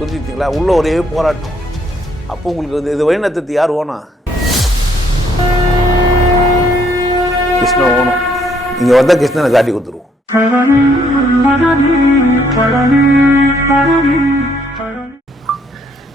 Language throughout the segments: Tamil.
புரிஞ்சுக்கிட்டீங்களா? உள்ள ஒரே போராட்டம். அப்போ உங்களுக்கு இது- இது வழிநடத்தத்து யார்? ஓனா? கிருஷ்ணன் ஓனும் இங்கே வந்தால் கிருஷ்ணனை காட்டி கொடுத்துருவோம்.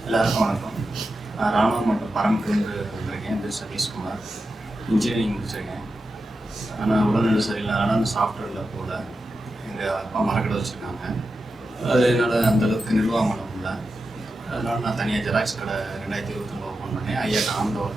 எல்லாருக்கும் வணக்கம். நான் ராணுவம் மற்றும் பரம்பு வந்திருக்கேன். என் பேர் சதீஷ்குமார். இன்ஜினியரிங் முடிச்சிருக்கேன். ஆனால் உடல்நிலை சரியில்லை. ஆனால் நான் சாஃப்ட்வேரில் போகல எங்கள் அப்பா மரக்கடை வச்சுருக்காங்க. அது என்னால் அந்தளவுக்கு நிர்வாகம் பண்ண முடியல அதனால நான் தனியாக ஜெராக்ஸ் கடை ரெண்டாயிரத்தி இருபத்தொன்று ஓப்பன் பண்ணேன். ஐயா ஆண்டவர்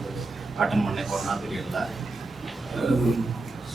அட்டன் பண்ணேன். கொரோனா பீரியடில்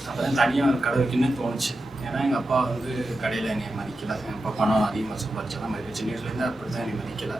அப்போ தான் தனியாக கடை வைக்கணும்னு தோணுச்சு. ஏன்னா எங்கள் அப்பா வந்து கடையில் என்னை மதிக்கலை. எங்கள் அப்பா பணம் அதிகமாக சம்பாதிச்சா மதிக்க சின்ன வயசுலேருந்து அப்படி தான் என்னை மதிக்கல.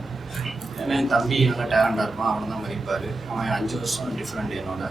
ஏன்னா என் தம்பி நல்லா டேலண்டாக இருப்பான். அவனை தான் மதிப்பார். அவன் அஞ்சு வருஷம் டிஃப்ரெண்ட் என்னோட.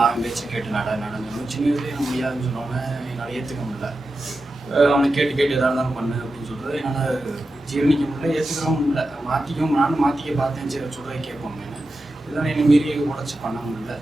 நான் பேச்சு கேட்டு நட நடந்து சின்ன வயசுலேயே முடியாதுன்னு சொன்னோன்னே என்னால் ஏற்றுக்க முடியல. அவனை கேட்டு கேட்டு எதாக இருந்தாலும் பண்ணு அப்படின்னு சொல்கிறது என்னால் ஜீரணிக்க முடியல ஏற்றுக்கவும் இல்லை மாற்றிக்கவும் நானும் மாற்றிக்க பார்த்தேன் சரி சொல்கிறத கேட்போம் இதெல்லாம் என்னை மீறி உடச்சி பண்ண முடியல.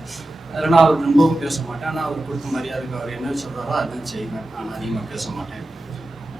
அதனால் நான் அவர் ரொம்பவும் பேச மாட்டேன். ஆனால் அவர் கொடுத்த மரியாதைக்கு அவர் என்ன சொல்கிறாரோ அதான் செய்வேன். நான் அதிகமாக பேச மாட்டேன்.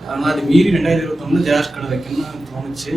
அதனால் அது மீறி ரெண்டாயிரத்தி இருபத்தொன்னு ஜெராஸ் கடை வைக்கணும்னு தோணுச்சு.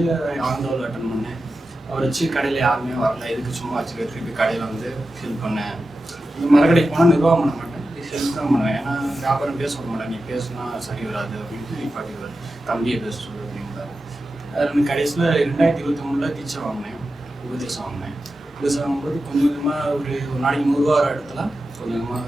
ஆந்தோல் அட்டன் பண்ணேன். அவர் வச்சு கடையில் யாருமே வரல. எதுக்கு சும்மா வச்சுக்க திருப்பி கடையில் வந்து ஃபில் பண்ணேன். இந்த மரக்கடைக்கு போனால் நிர்வாகம் பண்ண மாட்டேன் ஹெல்ப் தான் ஏன்னா வியாபாரம் பேச மேடம் மாட்டேன் நீ பேசுனா சரி வராது அப்படின்ட்டு நீ பாட்டிடுவார் தம்பியை பேச சொல்லு அப்படின்றாரு அது கடைசியில் ரெண்டாயிரத்தி இருபத்தி மூணில் டீச்சர் வாங்கினேன். உபதேசம் வாங்கினேன். உபதேசம் வாங்கும்போது கொஞ்சம் கொஞ்சமாக ஒரு ஒரு நாளைக்கு நூறுரூவா வர இடத்துல கொஞ்சம் கொஞ்சமாக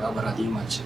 வியாபாரம் அதிகமாச்சு.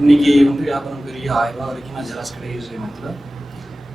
இன்னைக்கு வந்து வியாபாரம் பெரிய ஆயிரரூவா வரைக்கும் நான் ஜெராக்ஸ் கடை யூஸ் செய்யணத்தில்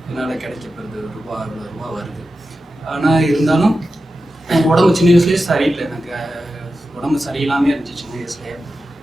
என்னால் கிடைக்கப்படுது ரூபா அறுபது ரூபா வருது. ஆனால் இருந்தாலும் எனக்கு உடம்பு சின்ன வயசுலேயே சரியில்லை. எனக்கு உடம்பு சரியில்லாமே இருந்துச்சு சின்ன வயசுலேயே.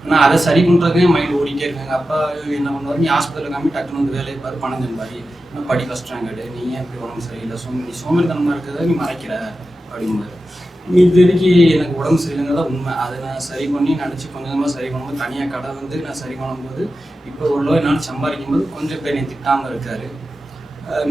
ஆனால் அதை சரி பண்ணுறதுக்கு மைண்ட் ஓடிட்டே இருக்காங்க. அப்பா என்ன பண்ணுவார்? நீ ஹாஸ்பிட்டலில் காமி டக்குனு வந்து வேலையை பாரு பணம் சம்பாரி இன்னும் படி ஃபஸ்ட் ரேங்க் நீ ஏன் இப்படி உடம்பு சரியில்லை? சோமி நீ சோம்பேறித்தனமாக இருக்கிறத நீ மறைக்கிற அப்படிம்பாரு. இது எனக்கு உடம்பு சரியில்லைங்கிறத உண்மை. அதை நான் சரி பண்ணி நினச்சி கொஞ்சம் கொஞ்சமாக சரி பண்ணும்போது தனியாக கடை வந்து நான் சரி பண்ணும்போது இப்போ உள்ள என்னால் சம்பாதிக்கும் போது கொஞ்சம் பேர் என்னை திட்டாமல் இருக்காரு.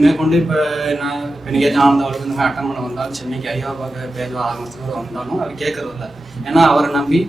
மேற்கொண்டு இப்போ நான் இப்போ ஜானந்த ஆனந்த இந்த மாதிரி அட்டன் பண்ண வந்தாலும் சென்னைக்கு ஐயா பார்க்க பேஜ் ஆறு வந்தாலும் அவர் கேட்கறதில்ல. ஏன்னா அவரை நம்பி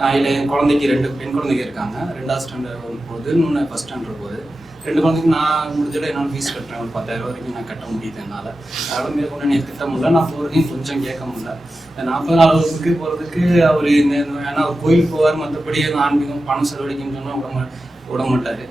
என் குழந்தைக்கு ரெண்டு பெண் குழந்தைங்க இருக்காங்க. ரெண்டாவது ஸ்டாண்டர்ட் போகுது இன்னொன்று ஃபஸ்ட் ஸ்டாண்டர்ட் போகுது. ரெண்டு குழந்தைக்கு நான் முடிஞ்சதை என்னால் ஃபீஸ் கட்டுறேன். ஒரு பத்தாயிரம் வரைக்கும் நான் கட்ட முடியுது என்னால். அதனால மேற்கொண்டு எனக்கு திட்ட முடியல. நான் போகிறதையும் கொஞ்சம் கேட்க முடியல. இந்த நாற்பது நாள் போகிறதுக்கு அவர் இந்த ஏன்னா அவர் கோயில் போவார் மற்றபடி அந்த ஆன்மீகம் பணம் செலவழிக்குன்னு சொன்னால் விட விட மாட்டார்.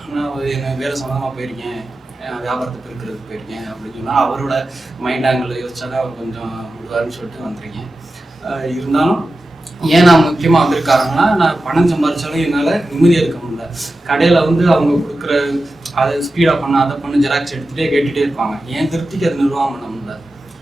ஆனால் அவர் என்ன வேலை சம்மந்தமாக போயிருக்கேன். வியாபாரத்தை பெருக்கிறதுக்கு போயிருக்கேன் அப்படின்னு சொன்னால் அவரோட மைண்ட் ஆங்கிள் யோசிச்சாதான் அவர் கொஞ்சம் விடுவாருன்னு சொல்லிட்டு வந்திருக்கேன். இருந்தாலும் ஏன் நான் முக்கியமாக வந்திருக்காருன்னா நான் பணம் சம்பாதிச்சாலும் என்னால் நிம்மதியாக இருக்க முடியல. கடையில் வந்து அவங்க கொடுக்குற அதை ஸ்பீடாக பண்ண அதை பண்ண ஜெராக்ஸ் எடுத்துகிட்டே கேட்டுகிட்டே இருப்பாங்க. ஏன் திருப்திக்கு அது நிர்வாகம் பண்ண முடியல?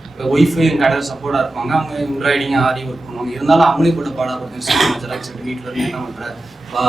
இப்போ ஒய்ஃபு என் கடையில் சப்போர்ட்டாக இருப்பாங்க. அவங்க எம்ப்ராய்டிங் ஆரி ஒர்க் பண்ணுவாங்க. இருந்தாலும் அவங்களே போட்டு பாடப்படுது சீக்கிரம் ஜெராக்ஸ் எடுத்து வீட்டில் இருந்து என்ன பண்ணுற வா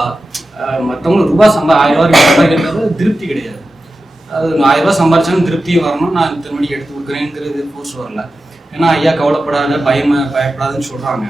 மற்றவங்க ரூபாய் சம்பா ஆயிரம் ரூபாய் திருப்தி கிடையாது. அது ஆயிரம் ரூபாய் சம்பாதிச்சாலும் திருப்தியும் வரணும். நான் திருமணிக்கு மணிக்கு எடுத்து கொடுக்குறேங்கிறது ஃபோர்ஸ் வரல. ஏன்னா ஐயா கவலைப்படாத பயம பயப்படாதுன்னு சொல்கிறாங்க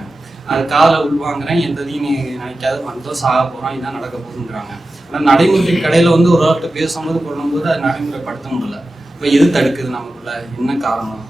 அது காதில் உள்வாங்குறேன் எந்ததையும் நீ நினைக்காது வந்தோம் சாக போகிறோம் இதான் நடக்க போகுதுங்கிறாங்க. ஆனால் நடைமுறை கடையில் வந்து ஒரு ஆள்கிட்ட பேசும்போது கொள்ளும்போது அது நடைமுறைப்படுத்த முடியல. இப்போ எது தடுக்குது நமக்குள்ள? என்ன காரணம்?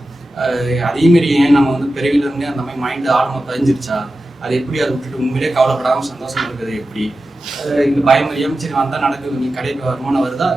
அதேமாரி மாரி ஏன் நம்ம வந்து பிறவிலிருந்தே அந்த மாதிரி மைண்டு ஆழமாக பதிஞ்சிருச்சா? அது எப்படி அதை விட்டுட்டு உண்மையிலே கவலைப்படாமல் சந்தோஷம் இருக்குது எப்படி? இந்த பயம் அறியாமல் சரி வந்தால் நடக்குது நீ கடைக்கு வருமானம் வருதா?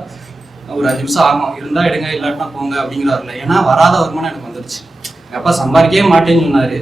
ஒரு அஞ்சு நிமிஷம் ஆகும். இருந்தால் எடுங்க இல்லாட்டினா போங்க அப்படிங்கிறாருல ஏன்னா வராத வருமானம் எனக்கு வந்துருச்சு. எங்கள் அப்பா சம்பாதிக்கவே மாட்டேன்னு சொன்னார்.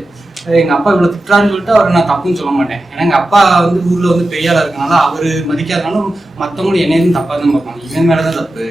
எங்க அப்பா இவ்வளவு திட்டான்னு சொல்லிட்டு அவர் நான் தப்புன்னு சொல்ல மாட்டேன். ஏன்னா எங்க அப்பா வந்து ஊர்ல வந்து பெரிய ஆளாக இருக்கனால அவரு மதிக்காதனால மத்தவங்களும் என்னையும் தப்பா தான் பார்ப்பாங்க. இவன் மேலதான் தப்பு.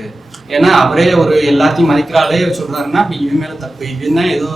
ஏன்னா அவரே ஒரு எல்லாத்தையும் மதிக்கிறாலே சொல்றாருன்னா இப்போ இவன் மேல தப்பு. இவன் தான் ஏதோ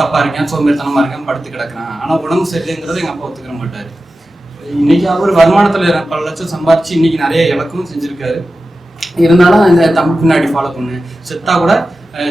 தப்பா இருக்கேன் சோம்பேறித்தனமா இருக்கேன் படுத்து கிடக்குறான். ஆனா உடம்பு சரியில்லைங்கிறத எங்க அப்பா ஒத்துக்கிற மாட்டாரு. இன்னைக்கு அவர் வருமானத்துல பல லட்சம் சம்பாரிச்சு இன்னைக்கு நிறைய இலக்கமும் செஞ்சிருக்காரு. இருந்தாலும் இந்த தம்பி பின்னாடி ஃபாலோ பண்ணு. செத்தா கூட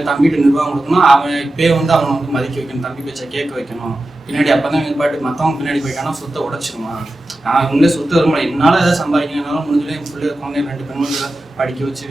தம்பிகிட்ட நிர்வாகம் கொடுக்கணும். அவன் இப்பயே வந்து அவனை வந்து மதிக்க வைக்கணும். தம்பி பேச்சை கேட்க வைக்கணும். பின்னாடி அப்பதான் இவன் பாட்டு மத்தவங்க பின்னாடி போயிட்டானா சொத்தை உடைச்சிருவான். நான் உங்களே சொத்து வருமா என்னால ஏதாவது சம்பாதிக்கணும் என்னால முடிஞ்சல என் பிள்ளை குழந்தை ரெண்டு பெண்கள் படிக்க வச்சு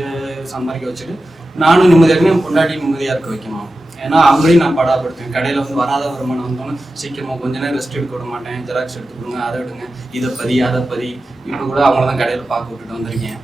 சம்பாதிக்க வச்சுட்டு நானும் நிம்மதியாக இருக்கணும் என் பொண்டாட்டி நிம்மதியா இருக்க வைக்கணும். ஏன்னா அவங்களையும் நான் படாப்படுத்தேன் கடையில் வந்து வராத வருமானம் வந்தோன்னே சீக்கிரமாக கொஞ்ச நேரம் ரெஸ்ட் எடுக்க விட மாட்டேன். ஜெராக்ஸ் எடுத்து கொடுங்க அதை விடுங்க இதை பதி அதை பதி. இப்போ கூட அவங்கள தான் கடையில் பார்க்க விட்டுட்டு வந்திருக்கேன்.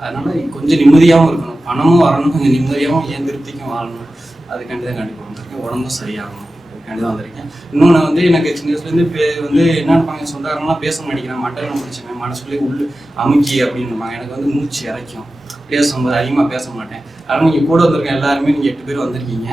அதனால கொஞ்சம் நிம்மதியாகவும் இருக்கணும். பணமும் வரணும் கொஞ்சம் நிம்மதியாகவும் ஏன் திருப்திக்கும் வாழணும். அதுக்காண்டி தான் கண்டிப்பாக வந்திருக்கேன். உடம்பும் சரியாகணும். அதுக்காண்டி தான் வந்திருக்கேன். இன்னொன்று வந்து எனக்கு சின்ன வயசுலேருந்து பே வந்து என்ன நினைப்பாங்க சொந்தக்காரங்களாம் பேச மாட்டேங்கிறேன் மட்டும் முடிச்சுக்கேன் மனசுக்குள்ளே உள்ளு அமுக்கி அப்படின்னு எனக்கு வந்து மூச்சு இறைக்கும். பேசும்போது அதிகமாக பேச மாட்டேன் ஆனால் நீங்கள் கூட வந்திருக்க எல்லாருமே நீங்கள் எட்டு பேர் வந்திருக்கீங்க.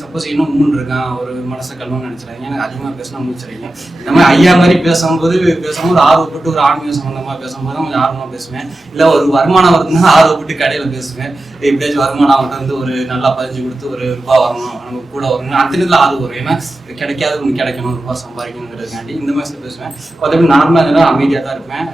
சப்போஸ் இன்னும் மூணு இருக்கான் ஒரு மனசை கல்வன்னு நினச்சிடாதீங்க. எனக்கு அதிகமாக பேசினா மூச்சிருக்கீங்க இந்த மாதிரி ஐயா மாதிரி பேசும்போது பேசும்போது ஆர்வப்பட்டு ஒரு ஆன்மீக சம்மந்தமாக பேசும்போது தான் கொஞ்சம் ஆர்வமாக பேசுவேன். இல்லை ஒரு வருமானம் வருதுன்னா ஆர்வப்பட்டு கடையில் பேசுவேன். எப்படியாச்சும் வருமானம் அவன்கிட்ட வந்து ஒரு நல்லா பதிஞ்சு கொடுத்து ஒரு ரூபா வரணும் நம்ம கூட வரணும் அந்த இதில் ஆர்வம் வரும். ஏன்னா கிடைக்காது ஒன்று கிடைக்கணும் ரூபா சம்பாதிக்கணுங்கிறதுக்காண்டி இந்த மாதிரி பேசுவேன். மற்றபடி நார்மலாக இருந்தாலும் அமைதியாக தான் இருப்பேன்.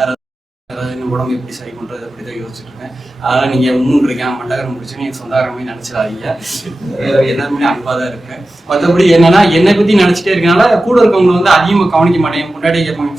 வேறு உடம்பு எப்படி சரி பண்றது அப்படி தான் யோசிச்சுட்டு இருக்கேன். அதனால நீங்க மூணு இருக்கேன் மண்டகரம் முடிச்சு நீங்க சொந்தக்காரமே நினைச்சிடாதீங்க. எல்லாருமே அன்பாக தான் இருக்கேன் மற்றபடி என்னன்னா என்னை பத்தி நினைச்சிட்டே இருக்கனால கூட இருக்கவங்க வந்து அதிகமாக கவனிக்க மாட்டேன். முன்னாடி கேட்பாங்க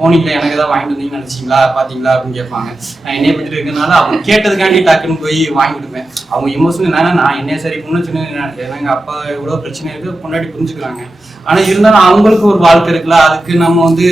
போனீங்களா எனக்கு ஏதாவது வாங்கிட்டு வந்தீங்கன்னு நினைச்சீங்களா? பாத்தீங்களா? அப்படின்னு கேட்பாங்க நான் என்னைய பத்தி இருக்கனால அவங்க கேட்டதுக்காண்டி டக்குன்னு போய் வாங்கிடுவேன் அவங்க எமோஷனல் என்னன்னா நான் என்னைய சரி பண்ணு சொன்னேன். ஏன்னா அப்பா எவ்வளவு பிரச்சனை இருக்கு முன்னாடி புரிஞ்சுக்கிறாங்க. ஆனா இருந்தாலும் அவங்களுக்கு ஒரு வாழ்க்கை இருக்குல்ல அதுக்கு நம்ம வந்து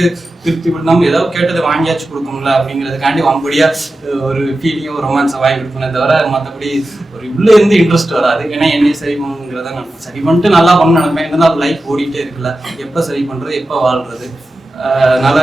திருப்தி நம்ம ஏதாவது கேட்டதை வாங்கியாச்சு கொடுக்கணும்ல அப்படிங்கிறதுக்காண்டி வம்படியா ஒரு ஃபீலிங்கும் ரொமான்ஸை வாங்கி கொடுக்கணும் தவிர மற்றபடி ஒரு உள்ளே இருந்து இன்ட்ரெஸ்ட் வராது. ஏன்னா என்னைய சரி பண்ணுங்கிறத நான் சரி பண்ணிட்டு நல்லா பண்ண நினைப்பேன். இருந்தாலும் லைஃப் ஓடிட்டே இருக்குல்ல. எப்போ சரி பண்ணுறது எப்போ வாழ்றது? அதனால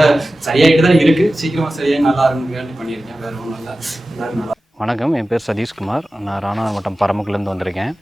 சரியாயிட்டு தான் இருக்கு. சீக்கிரமாக சரியாகி நல்லா இருக்குன்னு பண்ணியிருக்கேன். வேற ஒன்றும் இல்லை. எல்லாரும் நல்லா வணக்கம். என் பேர் சதீஷ்குமார். நான் ராணா மாவட்டம் பரமக்குலேருந்து வந்திருக்கேன்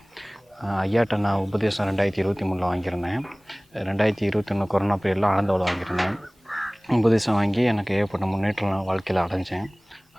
ஐயாட்ட நான் உபதேசம் ரெண்டாயிரத்தி இருபத்தி மூணில் வாங்கியிருந்தேன். ரெண்டாயிரத்தி இருபத்தி ஒன்று கொரோனா பீரியடில் ஆனந்தவில் வாங்கியிருந்தேன். உபதேசம் வாங்கி எனக்கு ஏற்பட்ட முன்னேற்றம் நான் வாழ்க்கையில் அடைஞ்சேன்.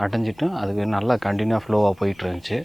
அடைஞ்சிட்டு அதுக்கு நல்லா கண்டினியூவாக ஃப்ளோவாக போயிட்டு இருந்துச்சு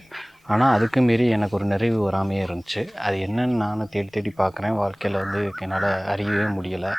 ஆனால் அதுக்கு மீறி எனக்கு ஒரு நிறைவு வராமையே இருந்துச்சு. அது என்னன்னு நானும் தேடி தேடி பார்க்குறேன் வாழ்க்கையில் வந்து என்னால் அறியவே முடியலை.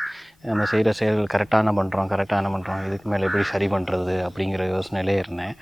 நம்ம செய்கிற செயல்கள் கரெக்டான பண்ணுறோம் கரெக்டாக என்ன பண்ணுறோம் இதுக்கு மேலே எப்படி சரி பண்ணுறது அப்படிங்கிற யோசனையிலே இருந்தேன்.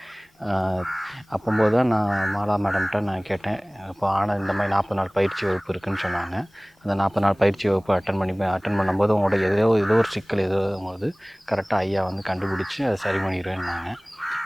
அப்போம்போது தான் நான் மாலா மேடம்கிட்ட நான் கேட்டேன். இப்போ ஆனால் இந்த மாதிரி நாற்பது நாள் பயிற்சி வகுப்பு இருக்குன்னு சொன்னாங்க. அந்த நாற்பது நாள் பயிற்சி வகுப்பு அட்டன் பண்ணி அட்டன் பண்ணும்போது உங்களோட ஏதோ ஏதோ ஒரு சிக்கல் ஏதோ போது கரெக்டாக ஐயா வந்து கண்டுபிடிச்சி அதை சரி பண்ணிடுவேன்னாங்க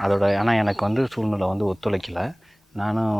அதோட ஆனால் எனக்கு வந்து சூழ்நிலை வந்து ஒத்துழைக்கலை. நானும்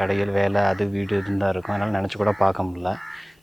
கடையில் வேலை அது வீடு இருந்தால் இருக்கும். அதனால் நினச்சி கூட பார்க்க முடில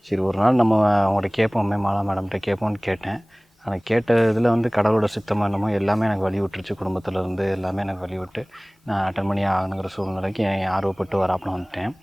சரி ஒரு நாள் நம்ம அவங்கள்ட்ட கேட்போமே மாலா மேடம்கிட்ட கேட்போம்னு கேட்டேன். ஆனால் கேட்ட இதில் வந்து கடவுளோட சித்தமாக என்னமோ எல்லாமே எனக்கு வழி விட்டுருச்சு குடும்பத்தில் இருந்து எல்லாமே எனக்கு வழி விட்டு நான் அட்டன் பண்ணி ஆகணுங்கிற சூழ்நிலைக்கு என் ஆர்வப்பட்டு வராப்புல வந்துட்டேன்.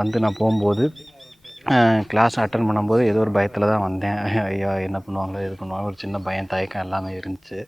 வந்து நான் போகும்போது கிளாஸ் அட்டன் பண்ணும்போது ஏதோ ஒரு பயத்தில் தான் வந்தேன். ஐயா என்ன பண்ணுவாங்களோ இது பண்ணுவாங்க ஒரு சின்ன பயம் தயக்கம் எல்லாமே இருந்துச்சு.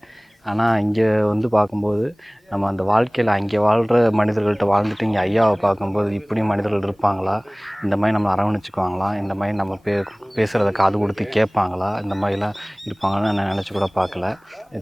ஆனால் இங்கே வந்து பார்க்கும்போது நம்ம அந்த வாழ்க்கையில் அங்கே வாழ்கிற மனிதர்கள்ட்ட வாழ்ந்துட்டு இங்கே ஐயாவை பார்க்கும்போது இப்படி மனிதர்கள் இருப்பாங்களா? இந்த மாதிரி நம்மளை அரவணைச்சிக்குவாங்களா? இந்த மாதிரி நம்ம பே பேசுகிறத காது கொடுத்து கேட்பாங்களா? இந்த மாதிரிலாம் இருப்பாங்கன்னு நான் நினச்சி கூட பார்க்கல.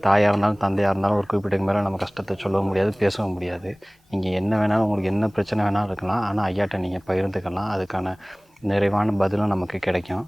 தாயாக இருந்தாலும் தந்தையாக இருந்தாலும் ஒரு குறிப்பிட்ட மேலே நம்ம கஷ்டத்தை சொல்ல முடியாது பேசவும் முடியாது. நீங்கள் என்ன வேணாலும் உங்களுக்கு என்ன பிரச்சனை வேணாலும் இருக்கலாம். ஆனால் ஐயாட்ட நீங்கள் பகிர்ந்துக்கலாம். அதுக்கான நிறைவான பதிலும் நமக்கு கிடைக்கும்.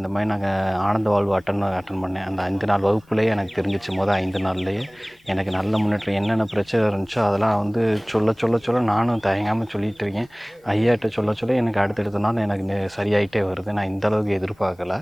இந்த மாதிரி நாங்கள் ஆனந்த வாழ்வு அட்டன் அட்டன் பண்ணேன். அந்த ஐந்து நாள் வகுப்புலேயே எனக்கு தெரிஞ்சிச்சு. மொதல் ஐந்து நாள்லேயே எனக்கு நல்ல முன்னேற்றம் என்னென்ன பிரச்சனை இருந்துச்சோ அதெல்லாம் வந்து சொல்ல சொல்ல சொல்ல நானும் தயங்காமல் சொல்லிகிட்டு இருக்கேன். ஐயாட்ட சொல்ல சொல்ல எனக்கு அடுத்தடுத்த நாள் எனக்கு சரியாயிட்டே வருது. நான் இந்த அளவுக்கு எதிர்பார்க்கல.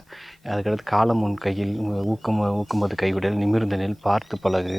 அதுக்கடுத்து காலம் உன் கையில் ஊக்கம் ஊக்குமது கைவிடல் நிமிர்ந்த நெல் பார்த்து பழகு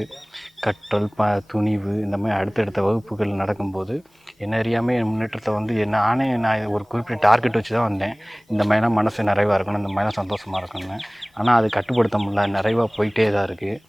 கற்றல் ப துணிவு இந்த மாதிரி அடுத்தடுத்த வகுப்புகள் நடக்கும்போது என்ன அறியாமல் என் முன்னேற்றத்தை வந்து என்ன நானே நான் ஒரு குறிப்பிட்ட டார்கெட் வச்சு தான் வந்தேன். இந்த மாதிரிலாம் மனசு நிறைவாக இருக்கணும் இந்த மாதிரிலாம் சந்தோஷமாக இருக்கணும்னு. ஆனால் அது கட்டுப்படுத்த முடியல நிறைவாக போயிட்டே தான் இருக்குது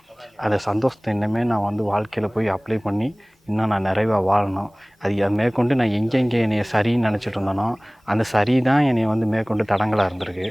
அந்த சந்தோஷத்தை இன்னுமே நான் வந்து வாழ்க்கையில் போய் அப்ளை பண்ணி இன்னும் நான் நிறைவாக வாழணும். அது மேற்கொண்டு நான் எங்கெங்கே என்னை சரின்னு நினச்சிட்டு இருந்தேனோ அந்த சரி தான் என்னை வந்து மேற்கொண்டு தடங்களாக இருந்திருக்கு.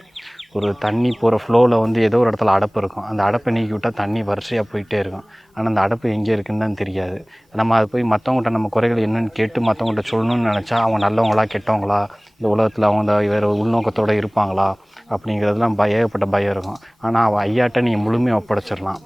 ஒரு தண்ணி போகிற ஃப்ளோவில் வந்து ஏதோ ஒரு இடத்துல அடப்பு இருக்கும். அந்த அடப்பை நீக்கி விட்டால் தண்ணி வரிசையாக போயிட்டே இருக்கும். ஆனால் அந்த அடப்பு எங்கே இருக்குன்னு தான் தெரியாது. நம்ம அது போய் மற்றவங்கள்ட்ட நம்ம குறைகள் என்னென்னு கேட்டு மற்றவங்கள்ட்ட சொல்லணும்னு நினச்சா அவங்க நல்லவங்களா கெட்டவங்களா இந்த உலகத்தில் அவங்க வேறு உள்நோக்கத்தோடு இருப்பாங்களா? அப்படிங்கிறதுலாம் பய ஏகப்பட்ட பயம் இருக்கும். ஆனால் அவள் ஐயாட்ட நீங்கள் முழுமையாக ஒப்படைச்சிடலாம்.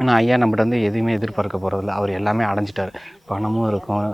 ஆனால் ஐயா நம்மகிட்ட வந்து எதுவுமே எதிர்பார்க்க போகிறதில்ல அவர் எல்லாமே அடைஞ்சிட்டார். பணமும் இருக்கும்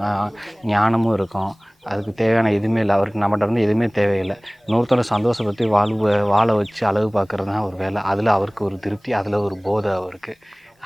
ஞானமும் இருக்கும். அதுக்கு தேவையான எதுவுமே இல்லை. அவருக்கு நம்மகிட்ட இருந்து எதுவுமே தேவையில்லை. இன்னொருத்தரோட சந்தோஷப்படுத்தி வாழ்வு வாழ வச்சு அழகு பார்க்குறது தான் ஒரு வேலை. அதில் அவருக்கு ஒரு திருப்தி அதில் ஒரு போதை அவருக்கு.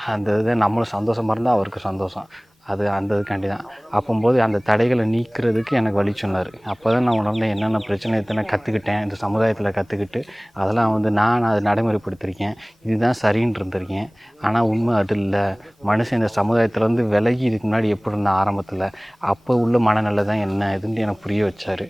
அந்த இதை நம்மளும் சந்தோஷமாக இருந்தால் அவருக்கு சந்தோஷம். அது அந்த இதுக்காண்டி தான். அப்போம்போது அந்த தடைகளை நீக்கிறதுக்கு எனக்கு வழி சொன்னார். அப்போ தான் நான் உணர்ந்தேன் என்னென்ன பிரச்சனை எத்தனை கற்றுக்கிட்டேன் இந்த சமுதாயத்தில் கற்றுக்கிட்டு அதெல்லாம் வந்து நான் அதை நடைமுறைப்படுத்தியிருக்கேன் இதுதான் சரின்னு இருந்திருக்கேன். ஆனால் உண்மை அது இல்லை. மனுஷன் இந்த சமுதாயத்துலேருந்து விலகி இதுக்கு முன்னாடி எப்படி இருந்தான் ஆரம்பத்தில்? அப்போ உள்ள மனநிலை தான் என்ன இதுன்னு எனக்கு புரிய வச்சார்.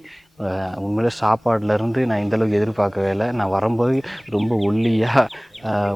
உண்மையிலே சாப்பாடுலேருந்து நான் இந்தளவுக்கு எதிர்பார்க்கவே இல்லை. நான் வரும்போது ரொம்ப ஒல்லியாக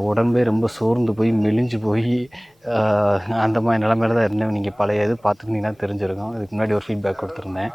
உடம்பே ரொம்ப சோர்ந்து போய் மெலிஞ்சு போய் அந்த மாதிரி நிலமையில தான் இருந்தேன். நீங்கள் பழைய இது பார்த்துருந்தீங்கன்னா தெரிஞ்சிருக்கும். இதுக்கு முன்னாடி ஒரு ஃபீட்பேக் கொடுத்துருந்தேன்.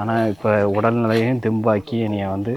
ஆனால் இப்போ உடல்நிலையும் தெம்பாக்கி என்னைய வந்து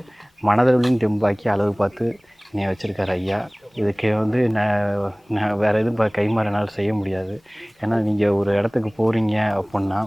மனதளவிலையும் தெம்பாக்கி அளவு பார்த்து என்னைய வச்சுருக்கார் ஐயா. இதுக்கு வந்து நான் நான் வேறு எதுவும் இப்போ கைமாற என்னால் செய்ய முடியாது. ஏன்னா நீங்கள் ஒரு இடத்துக்கு போகிறீங்க அப்படின்னா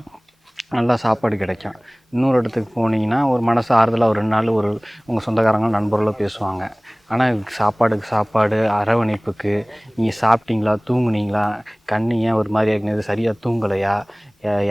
நல்லா சாப்பாடு கிடைக்கும். இன்னொரு இடத்துக்கு போனீங்கன்னா ஒரு மனசு ஆறுதலாக ஒரு ரெண்டு நாள் ஒரு உங்கள் சொந்தக்காரங்க நண்பர்களோ பேசுவாங்க. ஆனால் சாப்பாடுக்கு சாப்பாடு அரவணைப்புக்கு நீங்கள் சாப்பிட்டீங்களா தூங்குனீங்களா கண் ஏன் ஒரு மாதிரி இருக்குது சரியாக தூங்கலையா?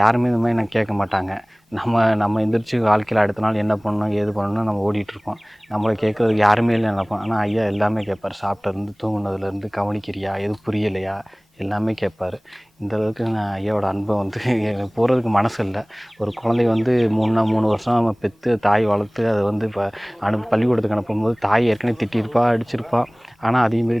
யாருமே இந்த மாதிரி நான் கேட்க மாட்டாங்க. நம்ம நம்ம எந்திரிச்சு வாழ்க்கையில் அடுத்த நாள் என்ன பண்ணணும் ஏது பண்ணணும்னு நம்ம ஓடிட்டுருக்கோம் நம்மளை கேட்குறதுக்கு யாருமே இல்லை நினைப்போம். ஆனால் ஐயா எல்லாமே கேட்பார். சாப்பிட்டதுலேருந்து தூங்குனதுலேருந்து கவனிக்கிறியா எது புரியலையா? எல்லாமே கேட்பார். இந்தளவுக்கு நான் ஐயாவோட அன்பை வந்து எனக்கு போகிறதுக்கு மனசு இல்லை. ஒரு குழந்தைய வந்து மூணு மூணு வருஷம் நம்ம பெற்று தாய் வளர்த்து அதை வந்து இப்போ அனுப்பி பள்ளிக்கூடத்துக்கு அனுப்பும்போது தாய் ஏற்கனவே திட்டியிருப்பா அடிச்சிருப்பா. ஆனால் அதேமாரி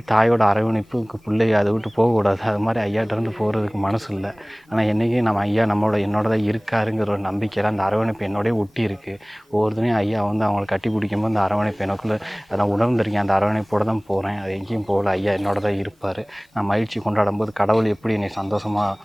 தாயோட அரவணைப்பு பிள்ளை அதை விட்டு போகக்கூடாது அது மாதிரி ஐயாட்டருந்து போகிறதுக்கு மனசு இல்லை. ஆனால் என்றைக்கும் நம்ம ஐயா நம்மளோட என்னோட தான் இருக்காருங்கிற ஒரு நம்பிக்கையில் அந்த அரவணைப்பு என்னோடய ஒட்டி இருக்குது ஒவ்வொருத்தனையும் ஐயா வந்து அவங்கள கட்டி பிடிக்கும்போது அந்த அரவணைப்பு எனக்குள்ளே அதான் உணர்ந்திருக்கேன். அந்த அரவணைப்போடு தான் போகிறேன் அது எங்கேயும் போகல. ஐயா என்னோட தான் இருப்பார். நான் மகிழ்ச்சி கொண்டாடும் போது கடவுள் எப்படி என்னை சந்தோஷமாக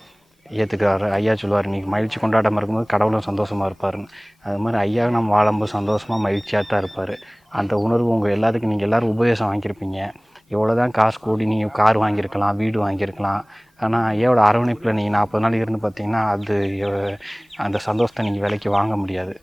ஏற்றுக்கிறாரு ஐயா சொல்லுவார் நீ மகிழ்ச்சி கொண்டாடாமல் இருக்கும்போது கடவுளும் சந்தோஷமாக இருப்பாருன்னு. அது மாதிரி ஐயா நம்ம வாழும்போது சந்தோஷமாக மகிழ்ச்சியாக தான் இருப்பார். அந்த உணர்வு உங்கள் எல்லாத்துக்கும் நீங்கள் எல்லோரும் உபதேசம் வாங்கியிருப்பீங்க. எவ்வளோ தான் காசு கூடி நீங்கள் கார் வாங்கியிருக்கலாம் வீடு வாங்கியிருக்கலாம். ஆனால் ஐயாவோட அரவணைப்பில் நீங்கள் நாற்பது நாள் இருந்து பார்த்தீங்கன்னா அது அந்த சந்தோஷத்தை நீங்கள் விலைக்கு வாங்க முடியாது.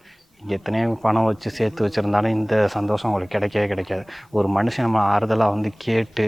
எத்தனையோ பணம் வச்சு சேர்த்து வச்சுருந்தாலும் இந்த சந்தோஷம் உங்களுக்கு கிடைக்கவே கிடைக்காது. ஒரு மனுஷன் நம்ம ஆறுதலாக வந்து கேட்டு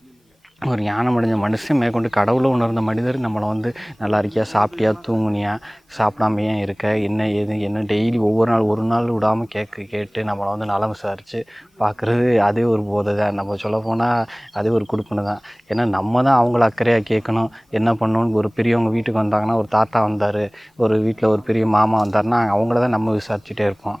ஒரு ஞானம் அடைஞ்ச மனுஷன் மேற்கொண்டு கடவுளை உணர்ந்த மனிதர் நம்மளை வந்து நல்லா இருக்கியா சாப்பிட்டியா தூங்குனியா சாப்பிடாம ஏன் இருக்க என்ன ஏது என்ன டெய்லி ஒவ்வொரு நாள் ஒரு நாள் விடாமல் கேட்க கேட்டு நம்மளை வந்து நலம் விசாரித்து பார்க்குறது அதே ஒரு போதை தான். நம்ம சொல்ல போனால் அதே ஒரு கொடுப்பனை தான். ஏன்னா நம்ம தான் அவங்கள அக்கறையாக கேட்கணும். என்ன பண்ணணும்னு ஒரு பெரியவங்க வீட்டுக்கு வந்தாங்கன்னா ஒரு தாத்தா வந்தார் ஒரு வீட்டில் ஒரு பெரிய மாமா வந்தாருன்னா அவங்கள தான் நம்ம விசாரிச்சுட்டே இருப்போம்.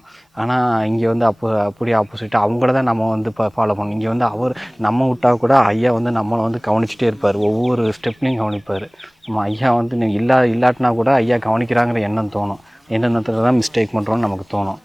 ஆனால் இங்கே வந்து அப்போ அப்படியே ஆப்போசிட்டாக அவங்கள தான் நம்ம வந்து இப்போ ஃபாலோ பண்ணணும். இங்கே வந்து அவர் நம்ம விட்டால் கூட ஐயா வந்து நம்மளை வந்து கவனிச்சிட்டே இருப்பார். ஒவ்வொரு ஸ்டெப்லையும் கவனிப்பார். நம்ம ஐயா வந்து நீங்கள் இல்லா இல்லாட்டினா கூட ஐயா கவனிக்கிறாங்கிற எண்ணம் தோணும். எந்தெந்தத்தில் தான் மிஸ்டேக் பண்ணுறோன்னு நமக்கு தோணும்.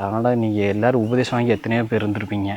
அதனால் நீங்கள் எல்லோரும் உபதேசம் வாங்கி எத்தனையோ பேர் இருந்திருப்பீங்க.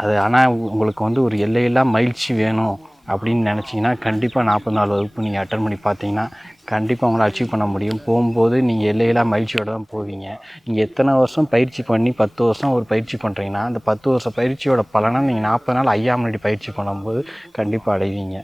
அது ஆனால் உங்களுக்கு வந்து ஒரு எல்லையெல்லாம் மகிழ்ச்சி வேணும் அப்படின்னு நினச்சிங்கன்னா கண்டிப்பாக நாற்பது நாலு வகுப்பு நீங்கள் அட்டன் பண்ணி பார்த்தீங்கன்னா கண்டிப்பாக உங்களை அச்சீவ் பண்ண முடியும். போகும்போது நீங்கள் எல்லையில்லா மகிழ்ச்சியோட தான் போவீங்க. நீங்கள் எத்தனை வருஷம் பயிற்சி பண்ணி பத்து வருஷம் ஒரு பயிற்சி பண்ணுறீங்கன்னா அந்த பத்து வருஷம் பயிற்சியோட பலனை நீங்கள் நாற்பது நாள் ஐயா முன்னாடி பயிற்சி பண்ணும்போது கண்டிப்பாக அடைவீங்க.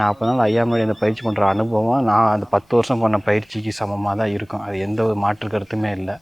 நாற்பது நாள் ஐயா முன்னாடி அந்த பயிற்சி பண்ணுற அனுபவம் நான் அந்த பத்து வருஷம் பண்ண பயிற்சிக்கு சமமாக தான் இருக்கும். அது எந்த ஒரு மாற்று கருத்துமே இல்லை.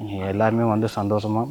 நீங்கள் எல்லாருமே வந்து சந்தோஷமாக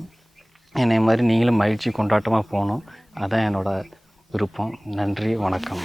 என்னை மாதிரி நீங்களும் மகிழ்ச்சி கொண்டாட்டமாக போகணும். அதான் என்னோடய விருப்பம். நன்றி வணக்கம்.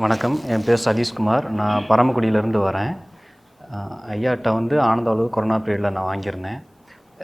வணக்கம். என் பேர் சதீஷ்குமார். நான் பரமக்குடியிலேருந்து வரேன். ஐயாட்ட வந்து ஆனந்த அளவு கொரோனா பீரியடில் நான் வாங்கியிருந்தேன்.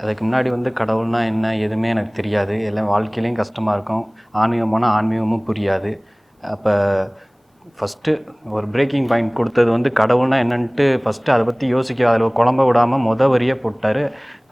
அதுக்கு முன்னாடி வந்து கடவுள்னா என்ன எதுவுமே எனக்கு தெரியாது. எல்லாம் வாழ்க்கையிலையும் கஷ்டமாக இருக்கும். ஆன்மீகம் போனால் ஆன்மீகமும் புரியாது. அப்போ ஃபஸ்ட்டு ஒரு பிரேக்கிங் பாயிண்ட் கொடுத்தது வந்து கடவுள்னா என்னன்ட்டு ஃபஸ்ட்டு அதை பற்றி யோசிக்க அதில் குழம்ப விடாமல் மொத வரியே போட்டார்.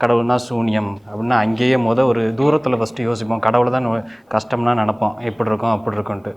கடவுள்னா சூன்யம் அப்படின்னா அங்கேயே மொதல் ஒரு தூரத்தில் ஃபஸ்ட்டு யோசிப்போம். கடவுளை தான் கஷ்டம்னா நினப்போம். எப்படி இருக்கும் அப்படி இருக்கும்ன்ட்டு.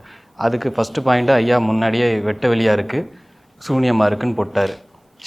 அதுக்கு ஃபஸ்ட்டு பாயிண்ட்டு ஐயா முன்னாடியே வெட்ட வெளியாக இருக்குது சூன்யமாக இருக்குன்னு போட்டார்.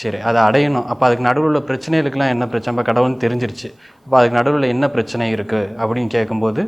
சரி அதை அடையணும். அப்போ அதுக்கு நடுவில் உள்ள பிரச்சனைகளுக்கெல்லாம் என்ன பிரச்சனை? இப்போ கடவுள்னு தெரிஞ்சிருச்சு. அப்போ அதுக்கு நடுவில் என்ன பிரச்சனை இருக்குது அப்படின்னு கேட்கும்போது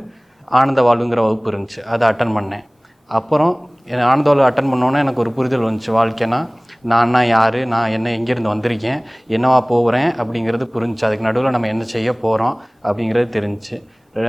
ஆனந்த வாழ்வுங்கிற வகுப்பு இருந்துச்சு. அதை அட்டன் பண்ணேன். அப்புறம் என் ஆனந்தோவில் அட்டன் பண்ணோன்னே எனக்கு ஒரு புரிதல் வந்துச்சு வாழ்க்கைனா நான்னா யார் நான் என்ன எங்கேருந்து வந்திருக்கேன் என்னவா போகிறேன் அப்படிங்கிறது புரிஞ்சுச்சு. அதுக்கு நடுவில் நம்ம என்ன செய்ய போகிறோம் அப்படிங்கிறது தெரிஞ்சுச்சு.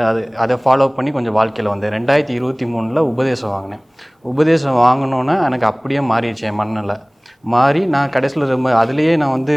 அது அதை ஃபாலோ பண்ணி கொஞ்சம் வாழ்க்கையில் வந்தேன். ரெண்டாயிரத்தி இருபத்தி மூணில் உபதேசம் வாங்கினேன். உபதேசம் வாங்கினோன்னே எனக்கு அப்படியே மாறிடுச்சு என் மண்ணில் மாறி நான் கடைசியில் ரொம்ப அதுலேயே நான் வந்து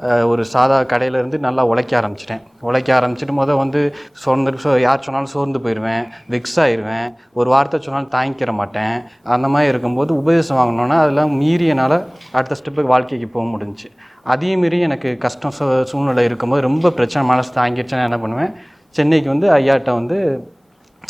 ஒரு சாதா கடையிலேருந்து நல்லா உழைக்க ஆரம்பிச்சிட்டேன். உழைக்க ஆரம்பிச்சிட்டு மொதல் வந்து சோர்ந்து சோ யார் சொன்னாலும் சோர்ந்து போயிடுவேன் வெக்ஸ் ஆயிடுவேன் ஒரு வார்த்தை சொன்னாலும் தாங்கிக்கிற மாட்டேன். அந்த மாதிரி இருக்கும்போது உபதேசம் வாங்கினோன்னா அதெல்லாம் மீறி என்னால் அடுத்த ஸ்டெப்புக்கு வாழ்க்கைக்கு போக முடிஞ்சுச்சு. அதையும் மீறி எனக்கு கஷ்டம் சூ- சூழ்நிலை இருக்கும்போது ரொம்ப பிரச்சனை மனசு தாங்கிடுச்சுன்னா என்ன பண்ணுவேன்? சென்னைக்கு வந்து ஐயாட்ட வந்து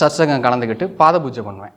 சத்சங்கம் கலந்துக்கிட்டு பாத பூஜை பண்ணுவேன்.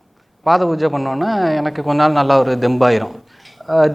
பாத பூஜை பண்ணோன்னா எனக்கு கொஞ்ச நாள் நல்லா ஒரு தெம்பாயிரும்.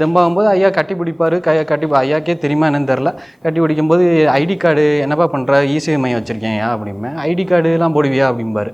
தெம்பாகும்போது ஐயா கட்டி பிடிப்பார். கையை கட்டி ஐயாக்கே தெரியுமா என்னன்னு தெரில கட்டி பிடிக்கும்போது ஐடி கார்டு என்னப்பா பண்ணுற இசேவை மையம் வச்சுருக்கேன் ஐயா அப்படிம்பேன் ஐடி கார்டுலாம் போடுவியா அப்படிம்பாரு.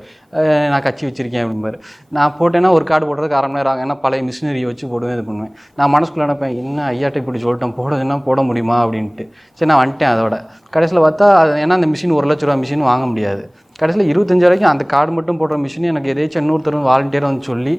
நான் கட்சி வச்சுருக்கேன் அப்படிம்பார். நான் போட்டேன்னா ஒரு கார்டு போடுறதுக்கு அரை மணி நேரம் ஆகும். ஏன்னா பழைய மிஷினரி வச்சு போடுவேன் இது பண்ணுவேன். நான் மனசுக்குள்ள நினைப்பேன் என்ன ஐயாட்ட இப்படி சொல்லிட்டேன் போடுதுன்னா போட முடியுமா அப்படின்ட்டு. சரி நான் வந்துட்டேன் அதோட. கடைசியில் பார்த்தா அது ஏன்னா அந்த மிஷின் ஒரு லட்ச ரூபா மிஷின் வாங்க முடியாது. கடைசியில் இருபத்தஞ்சு வரைக்கும் அந்த கார்டு மட்டும் போடுற மிஷின் எனக்கு எதாச்சும் இன்னொருத்தரும் வாலண்டியர் வந்து சொல்லி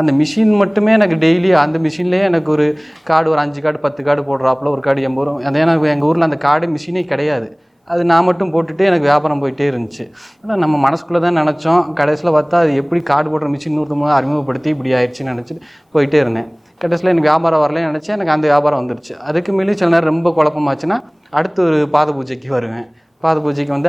அந்த மிஷின் மட்டுமே எனக்கு டெய்லி அந்த மிஷின்லேயே எனக்கு ஒரு கார்டு ஒரு அஞ்சு கார்டு பத்து கார்டு போடுறாப்புல ஒரு கார்டு எண்பது ரூபா. அதே எனக்கு எங்கள் ஊரில் அந்த கார்டு மிஷினே கிடையாது. அது நான் மட்டும் போட்டுட்டு எனக்கு வியாபாரம் போயிட்டே இருந்துச்சு. ஆனால் நம்ம மனசுக்குள்ளே தான் நினச்சோம் கடைசியில் பார்த்தா அது எப்படி கார்டு போடுற மிஷின் ஒருத்தர் அறிமுகப்படுத்தி இப்படி ஆயிடுச்சுன்னு நினச்சிட்டு போயிட்டே இருந்தேன். கடைசியில் எனக்கு வியாபாரம் வரலன்னு நினச்சேன் எனக்கு அந்த வியாபாரம் வந்துருச்சு. அதுக்கு மேலே சில நேரம் ரொம்ப குழப்பமாச்சுன்னா அடுத்து ஒரு பாத பூஜைக்கு வருவேன். பாத பூஜைக்கு வந்து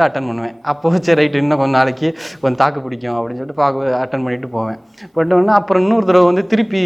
அட்டன் பண்ணுவேன். அப்போ சரி ரைட்டு இன்னும் கொஞ்சம் நாளைக்கு கொஞ்சம் தாக்கு பிடிக்கும் அப்படின்னு சொல்லிட்டு பாக்க அட்டன் பண்ணிட்டு போவேன். பண்ணிட்டு அப்புறம் இன்னொரு தடவை வந்து திருப்பி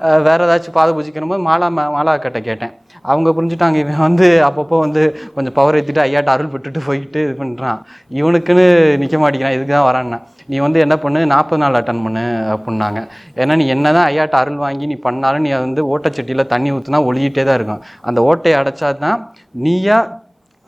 வேறு வேற ஏதாச்சும் பாத பூஜைக்கு போது மாலா மா- மாலா கட்ட கேட்டேன். அவங்க புரிஞ்சுட்டாங்க இவன் வந்து அப்பப்போ வந்து கொஞ்சம் பவர் ஏற்றிட்டு ஐயாட்ட அருள் விட்டுட்டு போயிட்டு இது பண்ணுறான் இவனுக்குன்னு நிற்க மாட்டேங்கிறான் இதுக்கு தான் வரான்னா. நீ வந்து என்ன பண்ணு நாற்பது நாள் அட்டன் பண்ணு அப்படின்னாங்க. ஏன்னா நீ என்ன தான் ஐயாட்ட அருள் வாங்கி நீ பண்ணாலும் நீ வந்து ஓட்டச்சட்டியில் தண்ணி ஊற்றுனா ஒழுகிட்டே தான் இருக்கும். அந்த ஓட்டையை அடைச்சா தான் நீயா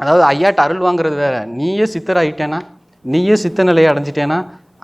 அதாவது ஐயாட்ட அருள் வாங்குறது வேறு. நீயே சித்தராயிட்டேனா? நீயே சித்த நிலையை அடைஞ்சிட்டேனா?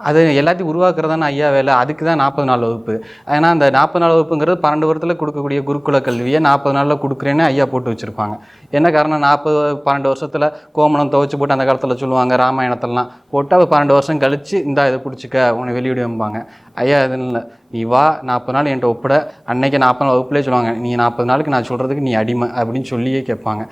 அது எல்லாத்தையும் உருவாக்குறதான ஐயா வேலை? அதுக்கு தான் நாற்பது நாள் வகுப்பு. ஏன்னா அந்த நாற்பது நாள் வகுப்புங்கிறது பன்னெண்டு வருடத்தில் கொடுக்கக்கூடிய குருகுல கல்வியை நாற்பது நாளில் கொடுக்குறேன்னு ஐயா போட்டு வச்சுருப்பாங்க. என்ன காரணம்? நாற்பது பன்னெண்டு வருஷத்தில் கோமணம் துவச்சி போட்டு அந்த காலத்தில் சொல்லுவாங்க ராமாயணத்திலலாம் போட்டு அவள் பன்னெண்டு வருஷம் கழித்து இந்தா இதை பிடிச்சிக்க உன்னை வெளியிடுவாங்க ஐயா இது இல்லை. நீ வா நாற்பது நாள் என்கிட்ட ஒப்பிட. அன்னைக்கு நாற்பது நாள் வகுப்புலேயே சொல்லுவாங்க நீ நாற்பது நாளுக்கு நான் சொல்கிறதுக்கு நீ அடிமை அப்படின்னு சொல்லியே கேட்பாங்க.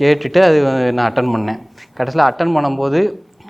கேட்டுட்டு அது நான் அட்டன் பண்ணேன். கடைசியில் அட்டன் பண்ணும்போது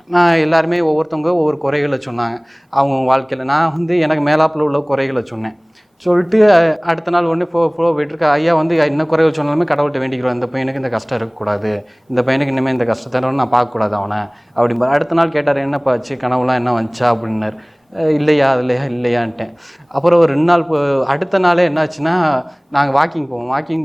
நான் எல்லாருமே ஒவ்வொருத்தவங்க ஒவ்வொரு குறைகளை சொன்னாங்க. அவங்க வாழ்க்கையில் நான் வந்து எனக்கு மேலாப்பில் உள்ள குறைகளை சொன்னேன். சொல்லிட்டு அடுத்த நாள் ஒன்று ஃபோ ஃபோ போயிட்டுருக்க ஐயா வந்து என்ன குறைகள் சொன்னாலுமே கடவுள்கிட்ட வேண்டிக்கிறோம். இந்த பையனுக்கு இந்த கஷ்டம் இருக்கக்கூடாது. இந்த பையனுக்கு இனிமேல் இந்த கஷ்டத்தை நான் பார்க்கக்கூடாது அவனை. அப்படிம்பா அடுத்த நாள் கேட்டார் என்னப்பா ஆச்சு கனவுலாம் என்ன வந்துச்சா? அப்படின்னாரு. இல்லையா இல்லையா இல்லையான்ட்டேன். அப்புறம் ஒரு ரெண்டு நாள் போ- அடுத்த நாளே என்னாச்சுன்னா நாங்கள் வாக்கிங் போவோம். வாக்கிங்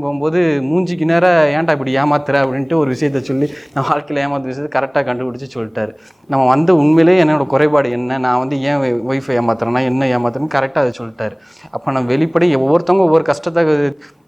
போகும்போது மூஞ்சிக்கு நேரம் ஏன்டா இப்படி ஏமாத்துற? அப்படின்ட்டு ஒரு விஷயத்த சொல்லி நான் வாழ்க்கையில் ஏமாத்துற விஷயத்தை கரெக்டாக கண்டுபிடிச்சி சொல்லிட்டாரு. நம்ம வந்து உண்மையிலேயே என்னோட குறைபாடு என்ன? நான் வந்து ஏன் ஒய்ஃபை ஏமாத்துறேன்னா என்ன ஏமாத்துறேன்னு கரெக்டாக அதை சொல்லிட்டாரு. அப்போ நான் வெளிப்படை ஒவ்வொருத்தவங்க ஒவ்வொரு கஷ்டத்தை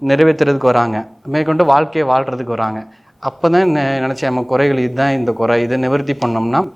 நிறைவேற்றுறதுக்கு வராங்க. மேற்கொண்டு வாழ்க்கையை வாழ்கிறதுக்கு வராங்க. அப்போ தான் நினச்சேன் நம்ம குறைகள் இதுதான் இந்த குறை. இதை நிவர்த்தி பண்ணோம்னா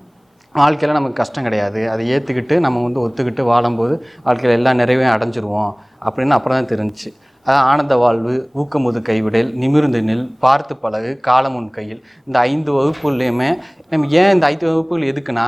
வாழ்க்கையில் நமக்கு கஷ்டம் கிடையாது. அதை ஏற்றுக்கிட்டு நம்ம வந்து ஒத்துக்கிட்டு வாழும்போது வாழ்க்கையில் எல்லா நிறைவையும் அடைஞ்சிருவோம். அப்படின்னு அப்புறம் தான் தெரிஞ்சுச்சு. ஆனந்த வாழ்வு ஊக்கமுது கைவிடல் நிமிர்ந்து நில் பார்த்து பழகு காலமுன் கையில். இந்த ஐந்து வகுப்புலையுமே நம்ம ஏன் இந்த ஐந்து வகுப்புகள் எதுக்குன்னா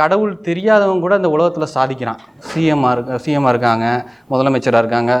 கடவுள் தெரியாதவங்க கூட இந்த உலகத்தில் சாதிக்கிறான். சிஎம்மாக இருக்க சிஎம்மாக இருக்காங்க முதலமைச்சராக இருக்காங்க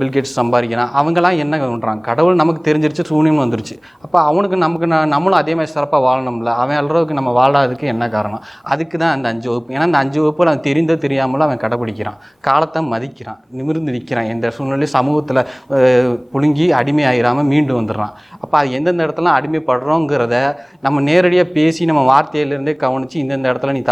பில்கேட்ஸ் சம்பாதிக்கிறான். அவங்கெல்லாம் என்ன பண்ணுறாங்க கடவுள் நமக்கு தெரிஞ்சிருச்சு சூனியம் வந்துருச்சு. அப்போ அவனுக்கு நமக்கு நம்மளும் அதே மாதிரி சிறப்பாக வாழணும்ல. அவன் அளவுக்கு நம்ம வாழாததுக்கு என்ன காரணம்? அதுக்கு தான் அந்த அஞ்சு வகுப்பு. ஏன்னா அந்த அஞ்சு வகுப்பு அவன் தெரிந்த தெரியாமலும் அவன் கடைப்பிடிக்கிறான் காலத்தை மதிக்கிறான் நிமிர்ந்து நிற்கிறான் எந்த சூழ்நிலையும் சமூகத்தில் புழுங்கி அடிமையாயிராமல் மீண்டு வந்துடுறான். அப்போ அது எந்தெந்த இடத்துல அடிமைப்படுறோங்கிறத நம்ம நேரடியாக பேசி நம்ம வார்த்தையிலேருந்தே கவனித்து இந்தந்த இடத்துல நீ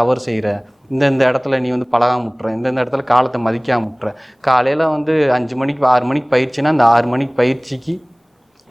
தவறு செய்கிற இந்தந்த இடத்துல நீ வந்து பழகாம முட்டுற இந்தந்த இடத்துல காலத்தை மதிக்காம முட்டுற காலையில் வந்து அஞ்சு மணிக்கு ஆறு மணிக்கு பயிற்சினா அந்த ஆறு மணிக்கு பயிற்சிக்கு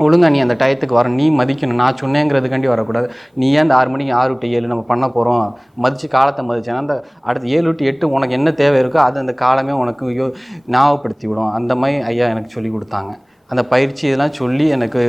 ஒழுங்கா நீ அந்த டயத்துக்கு வர நீ மதிக்கணும். நான் சொன்னேங்கிறதுக்காண்டி வரக்கூடாது. நீ ஏன் அந்த ஆறு மணிக்கு ஆறு டு ஏழு நம்ம பண்ண போகிறோம் மதித்து காலத்தை மதிச்சேன்னா அந்த அடுத்து ஏழு டு எட்டு உனக்கு என்ன தேவை இருக்கோ அது அந்த காலமே உனக்கு யோ ஞாபகப்படுத்தி விடும் அந்த மாதிரி ஐயா எனக்கு சொல்லி கொடுத்தாங்க. அந்த பயிற்சி இதெல்லாம் சொல்லி எனக்கு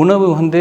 உணவு வந்து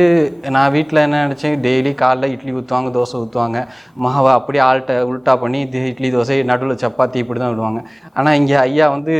நான் வீட்டில் என்ன நினச்சேன் டெய்லி காலைல இட்லி ஊற்றுவாங்க தோசை ஊற்றுவாங்க மாவை அப்படியே ஆள்கிட்ட உல்ட்டா பண்ணி இது இட்லி தோசை நடுவில் சப்பாத்தி இப்படி தான் விடுவாங்க. ஆனால் இங்கே ஐயா வந்து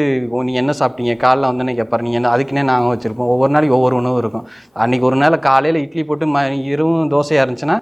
நீங்கள் என்ன சாப்பிட்டீங்க? காலைல வந்தோடனே கேட்பாரு நீங்கள் என்ன அதுக்குன்னே நாங்கள் வச்சுருப்போம். ஒவ்வொரு நாளைக்கு ஒவ்வொரு உணவு இருக்கும். அன்றைக்கி ஒரு நாள் காலையில் இட்லி போட்டு ம இரவும் தோசையாக இருந்துச்சுன்னா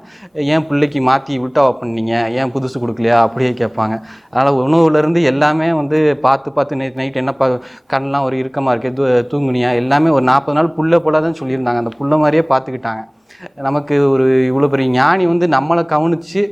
ஏன் பிள்ளைக்கு மாற்றி உல்ட்டாவை பண்ணீங்க? ஏன் புதுசு கொடுக்கலையா? அப்படியே கேட்பாங்க. அதனால் உணவுலேருந்து எல்லாமே வந்து பார்த்து பார்த்து நைட் நைட் என்ன பா கண்ணெலாம் ஒரு இறுக்கமாக இருக்குது தூ தூங்குனியா? எல்லாமே ஒரு நாற்பது நாள் புல்லை போல தான் சொல்லியிருந்தாங்க. அந்த புல்ல மாதிரியே பார்த்துக்கிட்டாங்க. நமக்கு ஒரு இவ்வளோ பெரிய ஞானி வந்து நம்மளை கவனித்து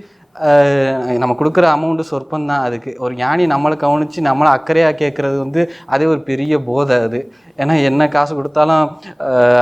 நம்ம கொடுக்குற அமௌண்ட்டு சொற்பம் தான் அதுக்கு. ஒரு ஞானி நம்மளை கவனித்து நம்மளை அக்கறையாக கேட்குறது வந்து அதே ஒரு பெரிய போதை அது. ஏன்னா என்ன காசு கொடுத்தாலும்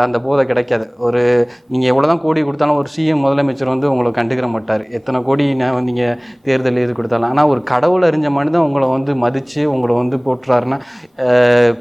அந்த போதை கிடைக்காது. ஒரு நீங்கள் எவ்வளோ தான் கோடி கொடுத்தாலும் ஒரு சிஎம் முதலமைச்சர் வந்து உங்களை கண்டுக்கிற மாட்டார். எத்தனை கோடி நீங்கள் தேர்தல் இது கொடுத்தாலும். ஆனால் ஒரு கடவுள் அறிஞ்ச மனிதன் உங்களை வந்து மதித்து உங்களை வந்து போட்டுறாருன்னா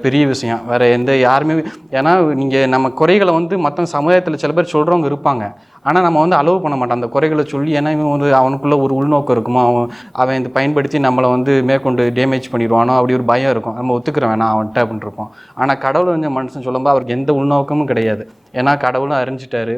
பெரிய விஷயம். வேறு எந்த யாருமே ஏன்னா நீங்கள் நம்ம குறைகளை வந்து மற்ற சமுதாயத்தில் சில பேர் சொல்கிறவங்க இருப்பாங்க. ஆனால் நம்ம வந்து அலோவ் பண்ண மாட்டோம். அந்த குறைகளை சொல்லி ஏன்னா இவன் வந்து அவனுக்குள்ளே ஒரு உள்நோக்கம் இருக்குமா? அவன் அவன் இந்த பயன்படுத்தி நம்மளை வந்து மேற்கொண்டு டேமேஜ் பண்ணிடுவானோ? அப்படி ஒரு பயம் இருக்கும். நம்ம ஒத்துக்கிற வேணாம் அவன்கிட்ட அப்படின்னு இருப்போம். ஆனால் கடவுள் வந்து மனுஷன் சொல்லும்போது அவருக்கு எந்த உள்நோக்கமும் கிடையாது. ஏன்னா கடவுளும் அறிஞ்சிட்டாரு.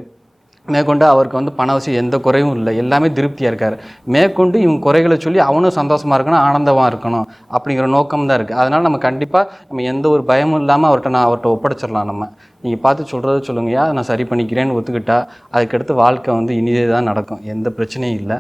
மேற்கொண்டு அவருக்கு வந்து பணவசி எந்த குறையும் இல்லை. எல்லாமே திருப்தியாக இருக்கார். மேற்கொண்டு இவங்க குறைகளை சொல்லி அவனும் சந்தோஷமாக இருக்கணும் ஆனந்தமாக இருக்கணும் அப்படிங்கிற நோக்கம் தான் இருக்குது அதனால் நம்ம கண்டிப்பாக நம்ம எந்த ஒரு பயமும் இல்லாமல் அவர்கிட்ட நான் அவர்கிட்ட ஒப்படைச்சிடலாம் நம்ம. நீங்கள் பார்த்து சொல்கிறத சொல்லுங்கய்யா. நான் சரி பண்ணிக்கிறேன்னு ஒத்துக்கிட்டா அதுக்கடுத்து வாழ்க்கை வந்து இனிதே தான் நடக்கும். எந்த பிரச்சனையும் இல்லை.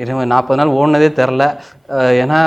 இருபது நாற்பது நாள் ஓடினதே தெரில. ஏன்னா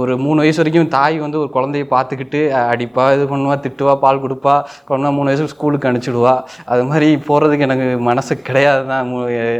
ஒரு மூணு வயசு வரைக்கும் தாய் வந்து ஒரு குழந்தைய பார்த்துக்கிட்டு அடிப்பா இது பண்ணுவா திட்டுவா பால் கொடுப்பா கொண்டா மூணு வயசுக்கு ஸ்கூலுக்கு அனுப்பிச்சிடுவா. அது மாதிரி போகிறதுக்கு எனக்கு மனசு கிடையாது தான்.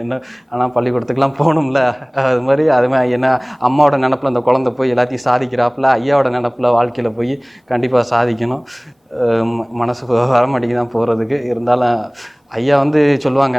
என்ன ஆனால் பள்ளிக்கூடத்துக்குலாம் போகணும்ல. அது மாதிரி அது மாதிரி என்ன அம்மாவோட நினப்பில் அந்த குழந்தை போய் எல்லாத்தையும் சாதிக்கிறாப்புல ஐயாவோட நினப்பில் வாழ்க்கையில் போய் கண்டிப்பாக சாதிக்கணும். மனசு வர மாட்டேங்குதான் போகிறதுக்கு இருந்தாலும் ஐயா வந்து சொல்லுவாங்க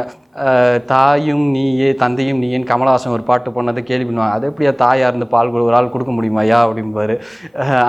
தாயும் நீயே தந்தையும் நீயேன்னு கமலஹாசன் ஒரு பாட்டு பண்ணதை கேள்வி பண்ணுவாங்க. அது எப்படியா தாயாக இருந்து பால் ஒரு ஆள் கொடுக்க முடியுமா ஐயா? அப்படிம்பாரு.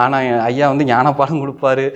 ஆனால் ஐயா வந்து ஞானப்பாலும் கொடுப்பாரு.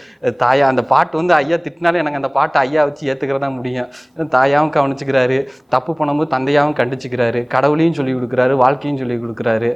தாயா அந்த பாட்டு வந்து ஐயா திட்டினாலே எனக்கு அந்த பாட்டை ஐயா வச்சு ஏற்றுக்கிறதா முடியும். தாயாவும் கவனிச்சுக்கிறாரு. தப்பு பண்ணும்போது தந்தையாகவும் கண்டிச்சுக்கிறாரு. கடவுளையும் சொல்லி கொடுக்குறாரு வாழ்க்கையும் சொல்லி கொடுக்குறாரு.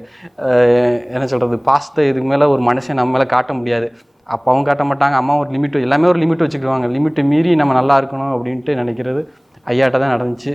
என்ன சொல்கிறது பாஸ்தை இதுக்கு மேலே ஒரு மனுஷன் நம்ம மேலே காட்ட முடியாது. அப்பாவும் காட்ட மாட்டாங்க அம்மா ஒரு லிமிட் எல்லாமே ஒரு லிமிட் வச்சுக்கிடுவாங்க. லிமிட்டு மீறி நம்ம நல்லா இருக்கணும் அப்படின்ட்டு நினைக்கிறது ஐயாட்ட தான் நடந்துச்சு.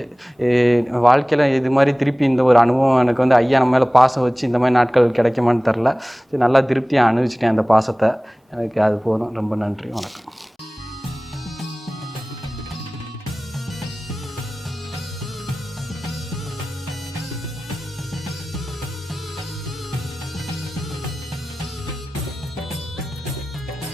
வாழ்க்கையில் இது மாதிரி திருப்பி இந்த ஒரு அனுபவம் எனக்கு வந்து ஐயா நம்ம மேலே பாசம் வச்சு இந்த மாதிரி நாட்கள் கிடைக்குமான்னு தெரில சரி நல்லா திருப்தியாக அனுபவிச்சிட்டேன் அந்த பாசத்தை. எனக்கு அது போதும். ரொம்ப நன்றி. வணக்கம்.